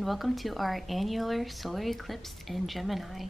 and welcome to our annular solar eclipse in Gemini.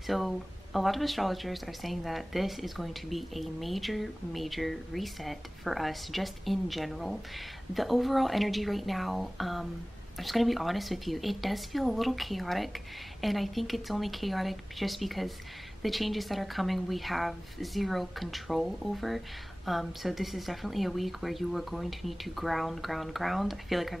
So a lot of astrologers are saying that this is going to be a major, major reset for us just in general. The overall energy right now, um, I'm just going to be honest with you, it does feel a little chaotic and I think it's only chaotic just because the changes that are coming we have zero control over. Um, so this is definitely a week where you are going to need to ground, ground, ground. I feel like I've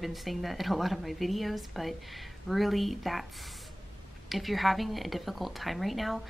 been saying that in a lot of my videos, but really that's, if you're having a difficult time right now,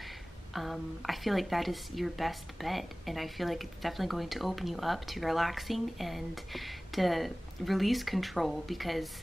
um, I feel like that is your best bet. And I feel like it's definitely going to open you up to relaxing and to release control because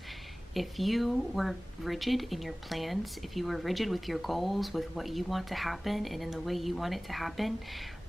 if you were rigid in your plans, if you were rigid with your goals, with what you want to happen and in the way you want it to happen,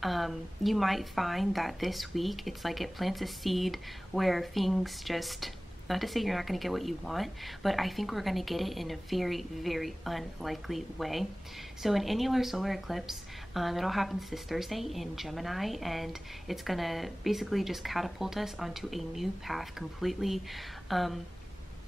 um, you might find that this week it's like it plants a seed where things just not to say you're not going to get what you want, but I think we're going to get it in a very, very unlikely way. So an annular solar eclipse, um, it all happens this Thursday in Gemini, and it's going to basically just catapult us onto a new path completely. Um,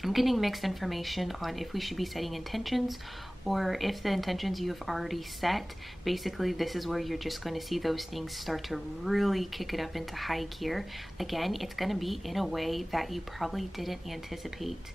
I'm getting mixed information on if we should be setting intentions or if the intentions you have already set, basically this is where you're just going to see those things start to really kick it up into high gear. Again, it's going to be in a way that you probably didn't anticipate.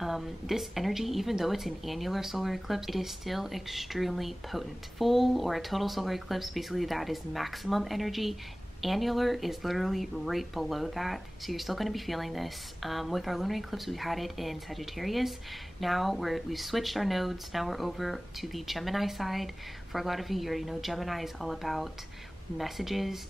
Um, this energy, even though it's an annular solar eclipse, it is still extremely potent. Full or a total solar eclipse, basically that is maximum energy annular is literally right below that. So you're still going to be feeling this. Um, with our lunar eclipse we had it in Sagittarius. Now we're we've switched our nodes. Now we're over to the Gemini side. For a lot of you you already know Gemini is all about messages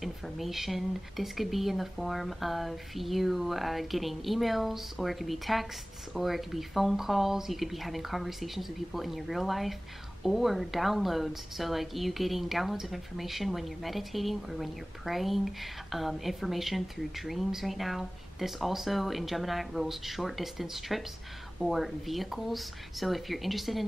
information. This could be in the form of you uh, getting emails or it could be texts or it could be phone calls. You could be having conversations with people in your real life or downloads. So like you getting downloads of information when you're meditating or when you're praying um, information through dreams right now. This also in gemini rules short distance trips or vehicles so if you're interested in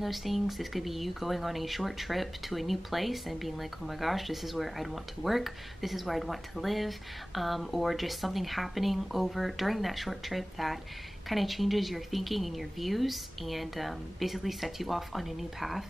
those things this could be you going on a short trip to a new place and being like oh my gosh this is where i'd want to work this is where i'd want to live um, or just something happening over during that short trip that kind of changes your thinking and your views and um, basically sets you off on a new path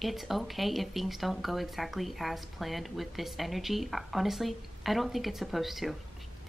it's okay if things don't go exactly as planned with this energy. Honestly, I don't think it's supposed to.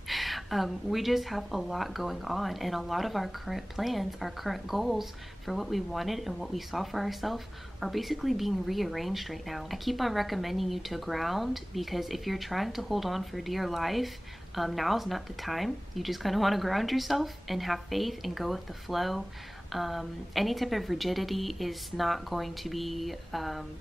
Um, we just have a lot going on and a lot of our current plans, our current goals for what we wanted and what we saw for ourselves are basically being rearranged right now. I keep on recommending you to ground because if you're trying to hold on for dear life, um, now is not the time. You just kind of want to ground yourself and have faith and go with the flow um, any type of rigidity is not going to be um,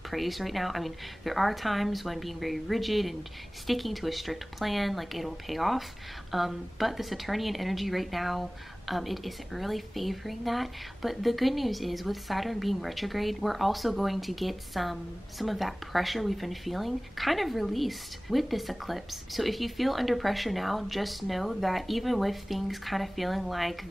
praised right now. I mean, there are times when being very rigid and sticking to a strict plan, like it'll pay off. Um, but the Saturnian energy right now um, it isn't really favoring that. But the good news is with Saturn being retrograde, we're also going to get some, some of that pressure we've been feeling kind of released with this eclipse. So if you feel under pressure now, just know that even with things kind of feeling like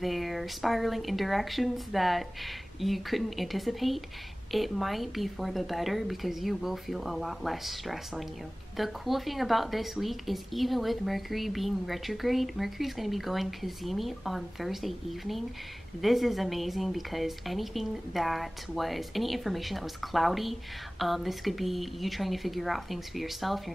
they're spiraling in directions that you couldn't anticipate, it might be for the better because you will feel a lot less stress on you. The cool thing about this week is even with Mercury being retrograde, Mercury is going to be going cazimi on Thursday evening. This is amazing because anything that was, any information that was cloudy, um, this could be you trying to figure out things for yourself, your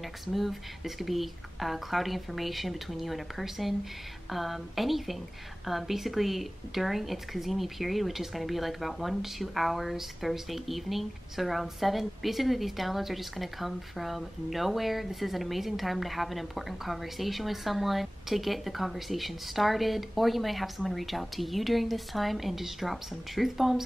next move. This could be uh, cloudy information between you and a person, um, anything. Um, basically, during its cazimi period, which is going to be like about one to two hours Thursday evening, so around seven, basically these downloads are just going to come from nowhere this is an amazing time to have an important conversation with someone, to get the conversation started, or you might have someone reach out to you during this time and just drop some truth bombs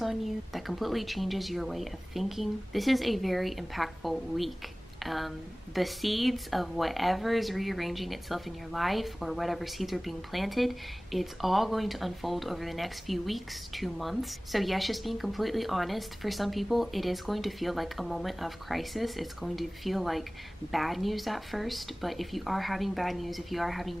on you that completely changes your way of thinking. This is a very impactful week um, the seeds of whatever is rearranging itself in your life or whatever seeds are being planted, it's all going to unfold over the next few weeks, two months. So yes, just being completely honest, for some people, it is going to feel like a moment of crisis. It's going to feel like bad news at first, but if you are having bad news, if you are having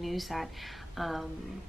news that um,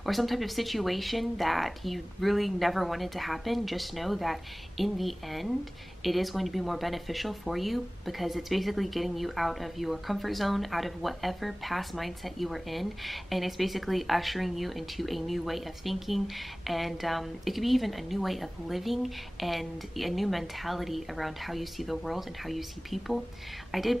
or some type of situation that you really never wanted to happen, just know that in the end, it is going to be more beneficial for you because it's basically getting you out of your comfort zone, out of whatever past mindset you were in, and it's basically ushering you into a new way of thinking, and um, it could be even a new way of living and a new mentality around how you see the world and how you see people. I did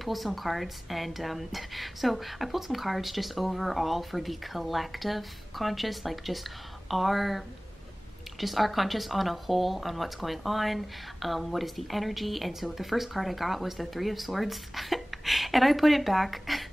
pull some cards, and um, so I pulled some cards just overall for the collective conscious, like just our just our conscious on a whole on what's going on um, what is the energy. And so the first card i got was the three of swords. And i put it back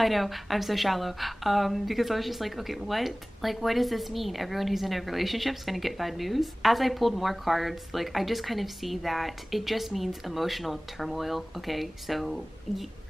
I know, I'm so shallow. Um, because I was just like, okay, what? Like, what does this mean? Everyone who's in a relationship is gonna get bad news? As I pulled more cards, like, I just kind of see that it just means emotional turmoil, okay? So,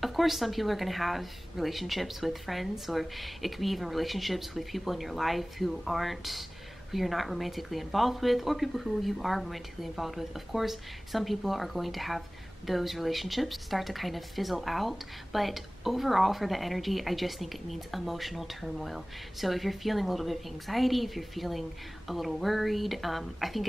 of course, some people are gonna have relationships with friends, or it could be even relationships with people in your life who aren't who you're not romantically involved with or people who you are romantically involved with. Of course, some people are going to have those relationships start to kind of fizzle out. But overall, for the energy, I just think it means emotional turmoil. So if you're feeling a little bit of anxiety, if you're feeling a little worried, um, I think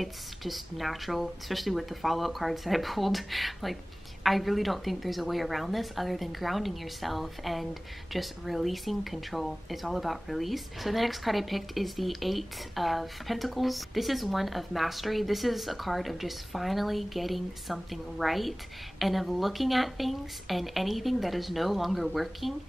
it's just natural, especially with the follow up cards that I pulled. Like, I really don't think there's a way around this other than grounding yourself and just releasing control. It's all about release. So the next card I picked is the Eight of Pentacles. This is one of mastery. This is a card of just finally getting something right and of looking at things and anything that is no longer working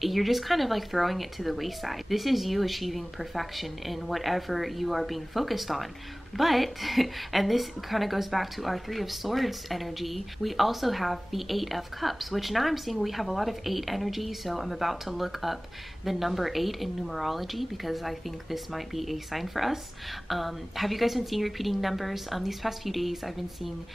you're just kind of like throwing it to the wayside. This is you achieving perfection in whatever you are being focused on. But, and this kind of goes back to our Three of Swords energy, we also have the Eight of Cups, which now I'm seeing we have a lot of eight energy. So I'm about to look up the number eight in numerology because I think this might be a sign for us. Um, have you guys been seeing repeating numbers? Um, these past few days, I've been seeing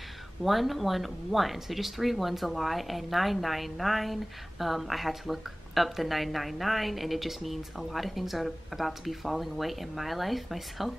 111, so just three ones a lot, and 999. Um, I had to look up the 999 and it just means a lot of things are about to be falling away in my life myself.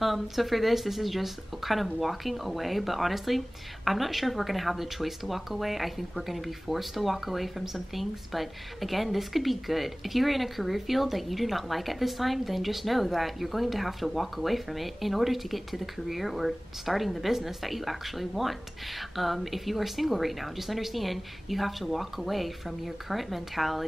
Um, so for this this is just kind of walking away but honestly i'm not sure if we're going to have the choice to walk away. I think we're going to be forced to walk away from some things but again this could be good. If you're in a career field that you do not like at this time then just know that you're going to have to walk away from it in order to get to the career or starting the business that you actually want. Um, if you are single right now just understand you have to walk away from your current mentality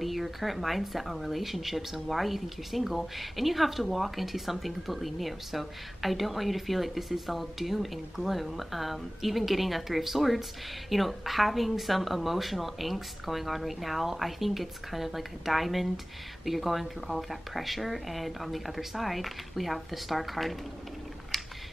mentality, your current mindset on relationships and why you think you're single, and you have to walk into something completely new. So I don't want you to feel like this is all doom and gloom. Um, even getting a Three of Swords, you know, having some emotional angst going on right now, I think it's kind of like a diamond, you're going through all of that pressure. And on the other side, we have the Star card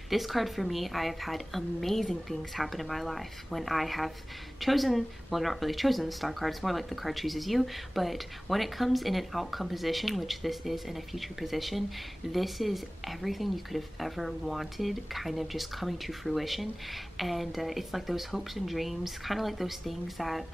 this card for me, I have had amazing things happen in my life when I have chosen, well not really chosen the star card, it's more like the card chooses you, but when it comes in an outcome position, which this is in a future position, this is everything you could have ever wanted kind of just coming to fruition. And uh, it's like those hopes and dreams, kind of like those things that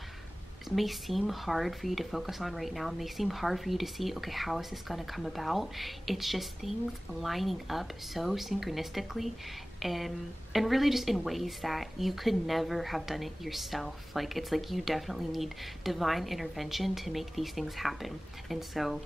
may seem hard for you to focus on right now may seem hard for you to see okay how is this going to come about? It's just things lining up so synchronistically and and really just in ways that you could never have done it yourself. Like it's like you definitely need divine intervention to make these things happen. And so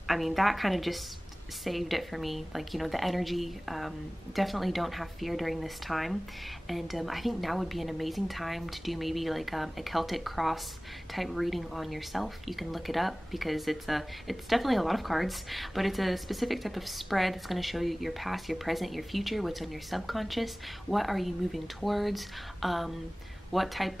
i mean that kind of just saved it for me. Like you know the energy um, definitely don't have fear during this time. And um, I think now would be an amazing time to do maybe like um, a Celtic cross type reading on yourself. You can look it up because it's a it's definitely a lot of cards but it's a specific type of spread that's going to show you your past your present your future what's on your subconscious what are you moving towards um, what type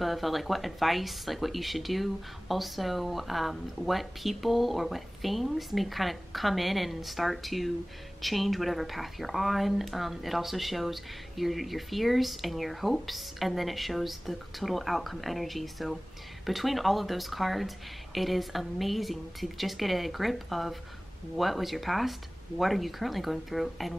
of uh, like what advice like what you should do. Also um, what people or what things may kind of come in and start to change whatever path you're on. Um, it also shows your your fears and your hopes and then it shows the total outcome energy. So between all of those cards it is amazing to just get a grip of what was your past what are you currently going through and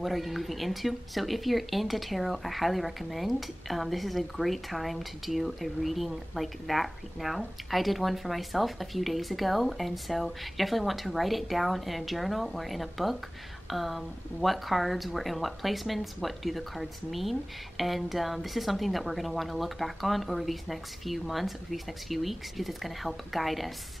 what are you moving into? So if you're into tarot i highly recommend um, this is a great time to do a reading like that right now. I did one for myself a few days ago and so you definitely want to write it down in a journal or in a book um, what cards were in what placements, what do the cards mean, and um, this is something that we're going to want to look back on over these next few months, over these next few weeks, because it's going to help guide us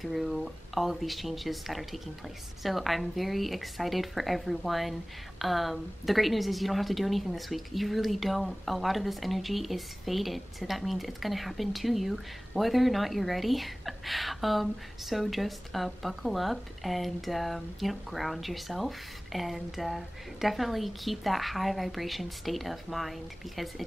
through all of these changes that are taking place. So I'm very excited for everyone. Um, the great news is you don't have to do anything this week. You really don't. A lot of this energy is fated. So that means it's going to happen to you whether or not you're ready. um, so just uh, buckle up and, um, you know, ground yourself and uh, definitely keep that high vibration state of mind because it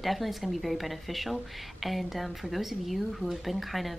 definitely is going to be very beneficial. And um, for those of you who have been kind of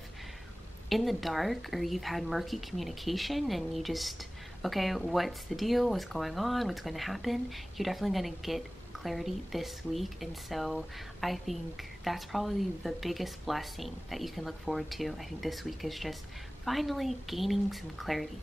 in the dark or you've had murky communication and you just okay what's the deal? What's going on? What's going to happen? You're definitely going to get clarity this week and so i think that's probably the biggest blessing that you can look forward to. I think this week is just finally gaining some clarity